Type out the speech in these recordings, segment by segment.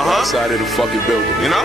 Uh-huh. Outside of the fucking building. You know?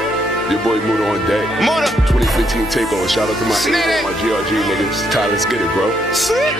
Your boy Muda on deck. Muda. 2015 takeover. Shout out to my my GRG niggas. Ty, let's get it, bro. Shit.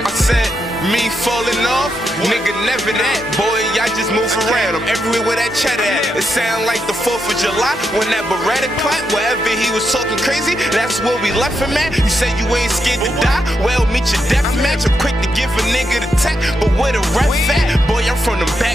I said, me falling off, nigga, never that. Boy, I just move around. I'm everywhere where that cheddar at. It sound like the 4th of July when that Beretta clap. Wherever he was talking crazy, that's where we left him at. You said you ain't scared to die? Well, meet your death match. I'm quick to give a nigga the tech, but where the ref at? Boy, I'm from them back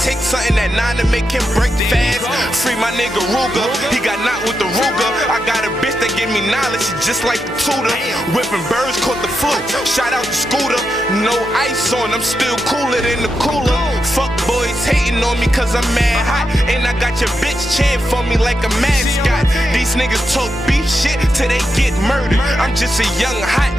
take something that nine to make him break fast. Free my nigga Ruger, he got knocked with the Ruger. I got a bitch that give me knowledge, she just like the tutor. Whipping birds caught the flu. Shout out to Scooter, no ice on, I'm still cooler than the cooler. Fuck boys hating on me cause I'm mad hot. And I got your bitch cheering for me like a mascot. These niggas talk beef shit till they get murdered. I'm just a young hot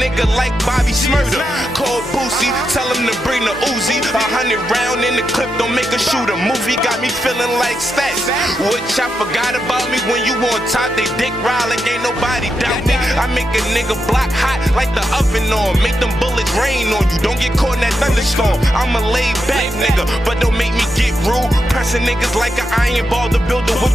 nigga like Bobby Shmurda. Call Boosie, tell him to bring the Uzi. A hundred round in the clip, don't make a shooter. Movie got me feeling like stacks. Which I forgot about me when you on top. They dick ride like ain't nobody doubt me. I make a nigga block hot like the oven on. Make them bullets on you. Don't get caught in that thunderstorm. I'm a laid back nigga, but don't make me get rude. Pressing niggas like an iron ball to build it with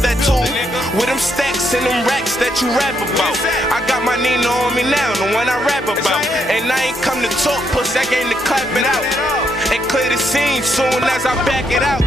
that tool. With them stacks and them racks that you rap about. I got my Nina on me now, the one I rap about. And I ain't come to talk, puss, I came to clap it out. And clear the scene soon as I back it out.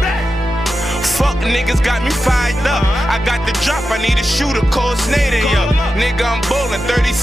Fuck niggas got me fired up. I got the drop, I need a shooter, call Snader up.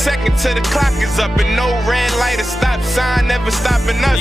Nigga, I'm bowling 30 seconds till the clock is up. And no red light or stop sign, never stopping us.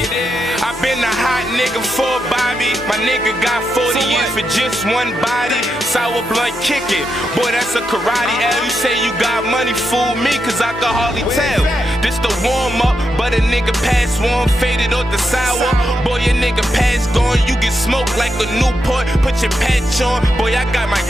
i been a hot nigga for Bobby. My nigga got 40 years for just one body. Sour blunt kick it. Boy, that's a karate L. You say you got money, fool me, cause I can hardly tell. This the warm up, but a nigga pass warm, faded off the sour. Boy, your nigga pass gone, you get smoked like a Newport. Put your patch on, boy, I got my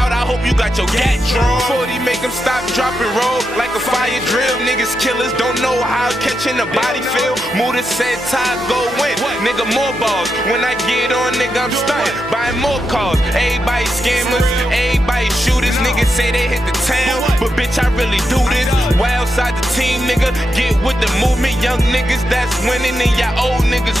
got your gat drawn. 40 make them stop, drop and roll like a fire drill. Niggas killers don't know how catching a body feel. Muda said Ty go win, nigga more balls. When I get on, nigga, I'm stunting, buying more cars. Everybody scammers, everybody shooters. Niggas say they hit the town, but bitch, I really do this. Wildstyle the team, nigga, get with the movement. Young niggas that's winning and y'all old niggas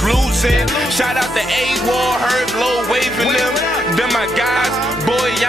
losing. Shout out to A-Wall, Herb Low, waving them. Them my guys,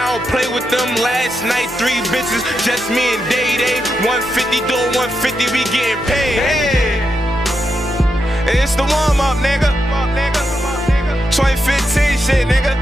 y'all don't play with them. Last night, three bitches, just me and Day Day. 150 doing 150, we getting paid. Hey, it's the warm up, nigga. 2015 shit, nigga.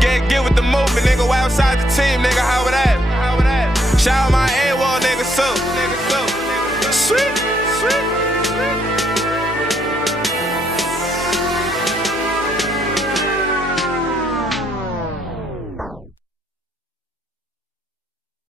Get, get with the movement, nigga. Outside the team, nigga.